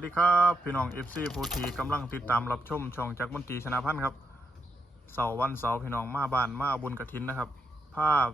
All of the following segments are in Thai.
วัสดีครับ พี่น้อง FC ผู้ที่กำลังติดตามรับชมช่องจักมนตรีชนะพันธ์ครับเสาร์วันเสาร์พี่น้องมาบ้านมาเอาบุญกระถินนะครับ ภาพ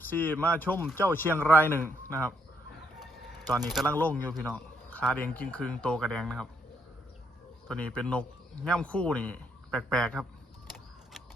FC มาชมเจ้าเชียงรายหนึ่งนะครับ ตอนนี้กำลังลงอยู่พี่น้องขาแดงกิ้งคืงโตกระแดงนะครับ ตัวนี้เป็นนกย่ำคู่นี่ แปลกๆครับ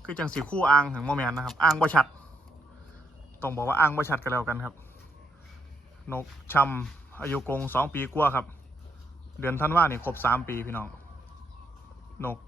คือจังสีคู่อ่างถึงโมแมนนะครับอ่างบ่ชัดต้องบอกว่าอ่างบ่ชัดกันแล้วกันครับ นกชำอายุกงสองปีกว่าครับ เดือนธันวาเนี่ยครบสามปีพี่น้อง นก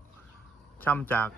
ช่ำจาก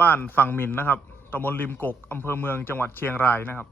บ้านฝั่งหมินนะครับตำบลริมกกอำเภอเมืองจังหวัดเชียงรายนะครับ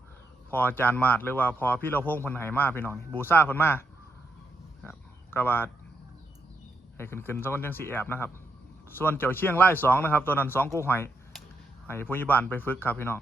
พออาจารย์มาดหรือว่าพอพี่เราพงพันไหมาพี่น้อง บูซ่าพันมาครับกระบาดให้ขึ้นขึ้นสักคนยังสีแอบนะครับ ส่วนเจ้าเชียงไล่สองนะครับ ตัวนั้นสองกูหอยให้ผู้ยิบาลไปฝึกครับพี่น้อง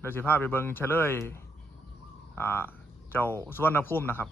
เดี๋ยวสิพาไปเบิงเฉลยอ่าเจ้าสุวรรณภูมินะครับ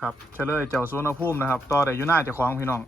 ครับเฉลยเจ้าสุวรรณภูมินะครับต่อแต่อยู่หน้าเจ้าของพี่น้อง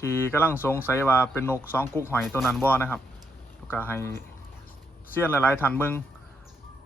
ที่กำลังสงสัยว่าเป็นนกสองกุกหอยตัวนั้นบ่นะครับแล้วก็ให้เสี้ยนหลายๆท่านเบิ่ง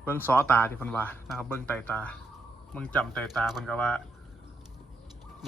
เบิ่งสอตาที่พิ่นว่านะครับ เบิ่งไตตาเบิ่งจำไตตาพิ่นก็ว่า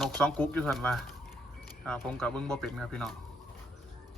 นกสองกุกอยู่เพิ่นว่าผมกับเบิ่งบ่เป็นครับพี่น้อง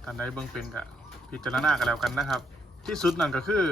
ท่านใดเบิ่งเป็นก็พิจารณากันแล้วกันนะครับ ที่สุดนั่นก็คือ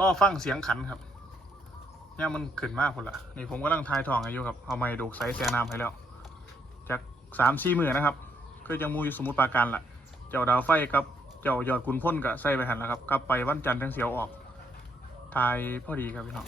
รอฟังเสียงขันครับ เนี่ยมันขึ้นมากคนละนี่ผมกำลังทายทองอายุครับเอาไม้ดูกไซส์แซน้ำให้แล้วจากสามสี่หมือนนะครับคือยังมูอยู่สมุทรปราการละเจ้าดาวไฟกับเจ้ายอดคุณพ่นกับใส่ไปหันแล้วครับกลับไปวันจันทร์ทั้งเสียวออกทายพอดีครับพี่น้อง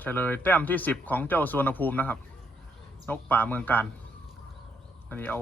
เฉลยแต้มที่สิบของเจ้าสวนภูมินะครับ นกป่าเมืองการอันนี้เอา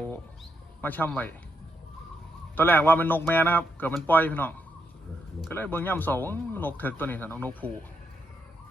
มาช่ำไว้ตอนแรกว่าเป็นนกแม่นะครับ เกิดมันปล่อยพี่น้องก็เลยเบิ่งย่ำสองนกเถิกตัวนี้สันนกผู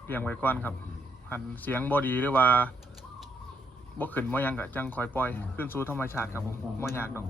เลี้ยงไว้ก่อนครับหันเสียงบอดีหรือว่าบ่ขึ้นบ่หยังกะจังคอยปล่อยขึ้นสู่ธรรมชาติครับผมบ่ยากดอก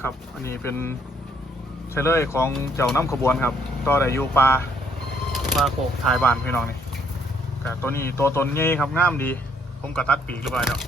ครับอันนี้เป็นเฉลยของเจ้าน้ำขบวนครับต่อได้อยู่ปลาปลาโขกถ่ายบ้านพี่น้องนี่กะตัวนี้ตัวตนใหญ่ครับงามดี ผมกระตัดปีกเรียบร้อยแล้ว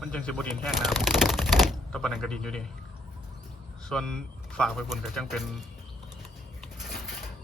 มันจังสิบ่ดินแห้งนะครับแตะปานนันกระดินอยู่นี่ส่วนฝากไปบนก็จังเป็น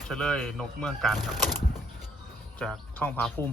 เฉลยนกเมืองการครับ จากท่องผาพุ่ม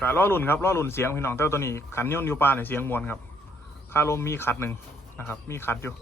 กะล่อลุ่นครับล่อลุ่นเสียงพี่น้องแต่าตัวนี้ขันย่นอยู่ปลาในเสียงมวนครับคาลมมีขัดหนึ่งนะครับ มีขัดอยู่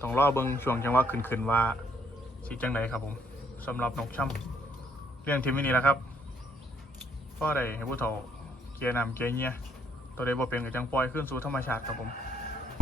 ต้องรอเบิ้งช่วงจังหวะขึ้นๆว่าสีจังไดครับผมสำหรับนกช่ำเรื่องทีมนี้แหละครับพ่อได้ให้ผู้เฒ่าเกียร์นำเกียร์เงี้ยตัวใดบ่เป็นก็จังปล่อยขึ้นสู่ธรรมชาติครับผม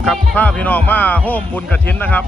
ครับพาพี่น้องมาโฮมบุญกระถินนะครับ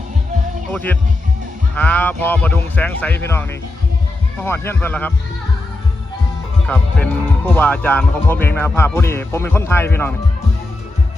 อุทิศหาพอประดุงแสงใสพี่น้องนี่ มาหอดเทียนเพิ่นแล้วครับ ครับเป็นผู้บาอาจารย์ของผมเองนะครับพาผู้นี้ผมเป็นคนไทยพี่น้องนี่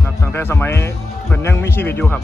ครับตั้งแต่สมัยเพิ่นยังมีชีวิตอยู่ครับ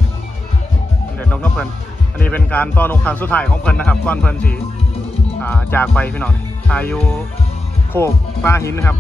เด่นนกนกเพิ่นอันนี้เป็นการต้อนนกครั้งสุดท้ายของเพิ่นนะครับก่อนเพิ่นสิอ่าจากไปพี่น้องนี่ทายอยู่โคกป้าหินนะครับ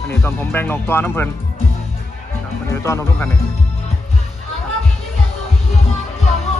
อันนี้ตอนผมแบ่งนกตัวน้ำเพิ่นครับอันนี้ต้อนนกทุกกันนี่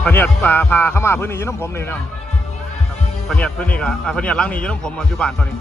พะเนียดอ่าพาเข้ามาพื้นที่อยืนน้ำผมนี่นะครับ พเนียดพื้นที่ก็อ่าพเนียดหลังนี้อยืนน้ำผมปัจจุบันตอนนี้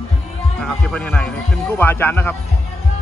นะครับที่พิ่นที่ไหนนี่ขึ้นครูบาอาจารย์นะครับ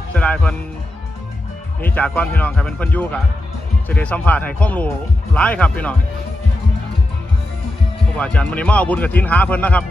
เสียดายเพิ่นนี่จากก่อนพี่น้องครับเป็นเพิ่นอยู่กะจะได้สัมภาษณ์ให้ความรู้หลายครับพี่น้องครูบาอาจารย์วันนี้มาเอาบุญกับทินหาเพิ่นนะครับ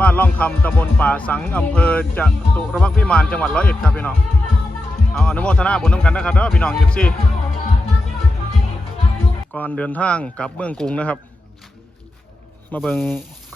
บ้านล่องคำตำบลป่าสังอำเภอจตุรพักษ์พิมานจังหวัดร้อยเอ็ดครับพี่น้องเอาอนุโมทนาบุญน้ำกันนะครับเด้อพี่น้องเอฟซีก่อนเดินทางกลับเมืองกรุงนะครับ มาเบิง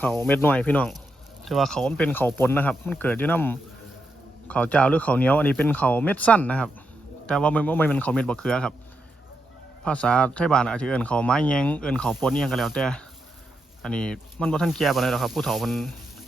เขาเม็ดหน่อยพี่น้องแต่ว่าเขามันเป็นเขาปนนะครับ มันเกิดอยู่น้ำเขาเจ้าหรือเขาเหนียว อันนี้เป็นเขาเม็ดสั้นนะครับ แต่ว่าไม่ไม่เป็นเขาเม็ดบะเขือครับ ภาษาไทยบ้านอาจจะเอินเขาไม้แยงเอินเขาปนเอียงกันแล้วแต่ อันนี้มันบ่ท่านแก่ปานใดหรอกครับ ผู้เฒ่ามัน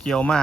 เกี่ยวมา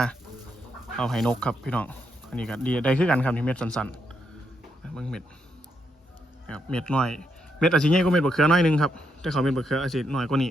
เอาให้นกครับพี่น้อง อันนี้ก็ดีได้คือกันครับที่เม็ดสั้นๆเบิ่งเม็ดครับเม็ดหน้อย เม็ดอาจจะใหญ่กว่าเม็ดบะเขือน้อยนึงครับ แต่เขาเม็ดบะเขืออาจจะน้อยกว่านี้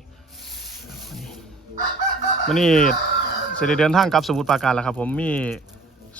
วันนี้เสได็จเดินทางกลับสมุทรปราการแล้วครับ ผมมี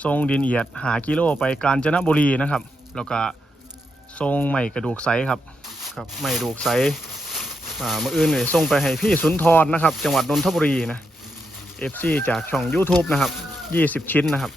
ทรงดินเอียดหากิโลไปกาญจนบุรีนะครับ แล้วก็ทรงใหม่กระดูกไซครับครับใหม่กระดูกไซอ่าเมื่ออื่นเลยส่งไปให้พี่สุนทรนะครับ จังหวัดนนทบุรีนะ FC จากช่อง YouTube นะครับ 20 ชิ้นนะครับ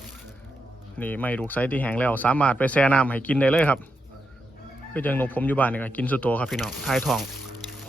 นี่ไม่กระดูกไซที่แห้งแล้ว สามารถไปแช่น้ำให้กินได้เลยครับคือจังนกผมอยู่บ้านเนี่ยกินสุดโตครับพี่น้องทายทอง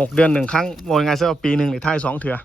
หกเดือนหนึ่งครั้งโมยงไงซะว่าปีหนึ่งหรือทายสองเถื่อ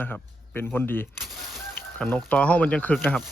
นะครับ เป็นผลดีขนนกต่อห้องมันยังคึกนะครับ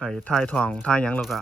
ไอ้ทายทองทายยังแล้วก็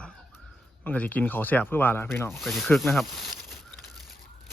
มันก็สิกินเขาแซ่บคือว่าละพี่น้องก็สิคึกนะครับ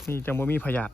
นี่จังบ่มีพยาธิ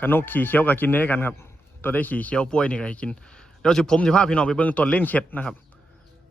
ขนกขี่เขี้ยวก็กินได้กันครับ ตัวได้ขี่เขี้ยวป่วยนี่ก็กินเดี๋ยวสิผมสิพาพี่น้องไปเบิ่งต้นเล่นเข็ดนะครับ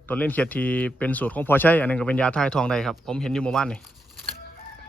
ต้นเล่นเข็ดที่เป็นสูตรของพอใช้อันนึงก็เป็นยาทายทองได้ครับ ผมเห็นอยู่เมื่อวานนี่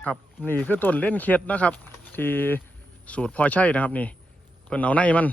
ครับนี่คือต้นเล่นเข็ดนะครับ ที่สูตรพอใช้นะครับนี่เพิ่นเอาในมัน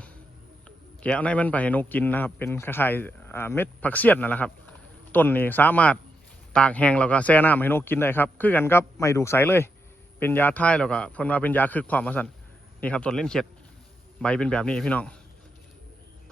แกะเอาในมันไปให้นกกินนะครับ เป็นคล้ายๆอ่เม็ดผักเสียนนั่นแหละครับ ต้นนี่สามารถตากแห้งแล้วก็แช่น้ำให้นกกินได้ครับ คือกันกับไม่ดูกใสเลย เป็นยาท่ายแล้วก็เพิ่นว่าเป็นยาคึกความมาสันนี่ครับต้นเล่นเข็ดใบเป็นแบบนี้พี่น้อง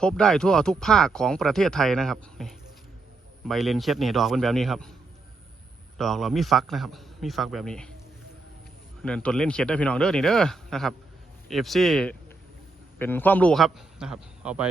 พบได้ทั่วทุกภาคของประเทศไทยนะครับนี่ใบเลนเข็ดนี่ดอกเป็นแบบนี้ครับ ดอกเรามีฟักนะครับ มีฟักแบบนี้เนินต้นเล่นเข็ดได้พี่น้องเด้อนี่เด้อนะครับเอฟซี เป็นความรู้ครับนะครับ เอาไป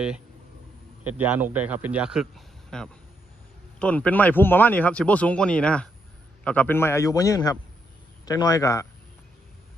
เห็ดยานกได้ครับ เป็นยาคึกนะครับ ต้นเป็นไม้พุ่มประมาณนี้ครับสิบสูงกว่านี้นะแล้วก็เป็นไม้อายุบ่ยืนครับจักน้อยก็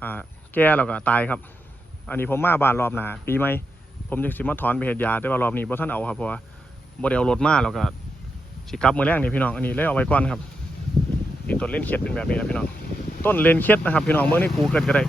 อ่าแก่แล้วก็ตายครับ อันนี้ผมมาบานรอบหนาปีใหม่ผมจะสิมาถอนไปเห็ดยาแต่ว่ารอบนี้บ่ท่านเอาครับเพราะว่าบ่ได้เอารถมาแล้วก็สิกลับมือแรกนี่พี่น้องอันนี้เลยเอาไว้ก่อนครับนี่ต้นเล่นเข็ดเป็นแบบนี้นะพี่น้องต้นเลนเข็ดนะครับพี่น้องเมื่อในกูเกิดก็ได้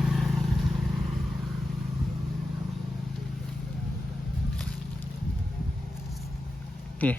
นี่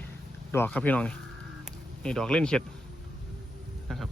ดอกครับพี่น้องนี่นี่ดอกเล่นเข็ดนะครับ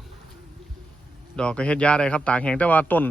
ดอกก็เฮ็ดยาได้ครับตากแห้งแต่ว่าต้น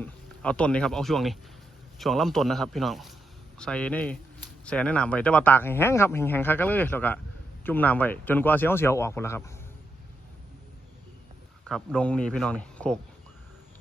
เอาต้นนี่ครับเอาช่วงนี้ช่วงลำต้นนะครับ พี่น้องใส่ในแส่ในน้ำไว้แต่ว่าตากแห้งๆครับแห้งๆคักก็เลยแล้วก็จุ่มน้ำไว้จนกว่าเสียวเสียวออกหมดแล้วครับ ครับดงนี่พี่น้องนี่โคก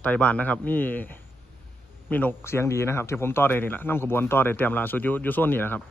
ไตบ้านนะครับ มีมีนกเสียงดีนะครับ ที่ผมต่อได้นี่แหละน้ำขบวนต่อได้เตรียมลาสุดยูอยูโซนนี่แหละครับ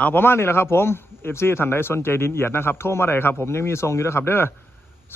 เอาประมาณนี้แหละครับผมเอฟซีท่านใดสนใจดินเอียดนะครับ โทรมาได้ครับผมยังมีทรงอยู่นะครับเด้อ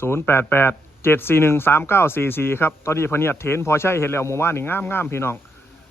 ศูนย์แปดแปดเจ็ดสี่หนึ่งสามเก้าสี่สี่ครับ ตอนนี้พเนียดเทนพอใช่เห็นแล้วหมู่บ้านนี่งามงามพี่น้อง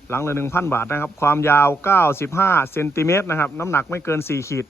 หลังละ1,000บาทนะครับ ความยาว95เซนติเมตรนะครับ น้ำหนักไม่เกิน4ขีด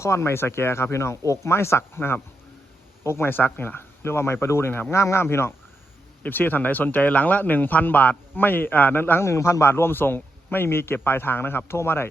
ค้อนไม้สแกครับพี่น้อง อกไม้สักนะครับ อกไม้สักนี่แหละหรือว่าไม้ประดูนี่นะครับ งามงามพี่น้องเอฟซีท่านใดสนใจหลังละ1,000บาท ไม่ อ่าหลัง1,000บาทรวมส่ง ไม่มีเก็บปลายทางนะครับ โทรมาได้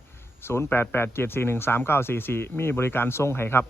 0887413944 มีบริการส่งให้ครับ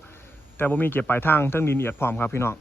แต่บ่มีเก็บปลายทางทั้งดินเอียดพร้อมครับพี่น้อง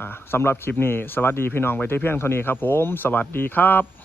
อ่าสำหรับคลิปนี้ สวัสดีพี่น้องไว้ที่เพียงเท่านี้ครับผม สวัสดีครับ